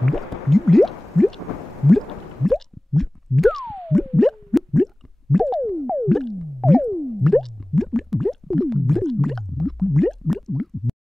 Blip, blip.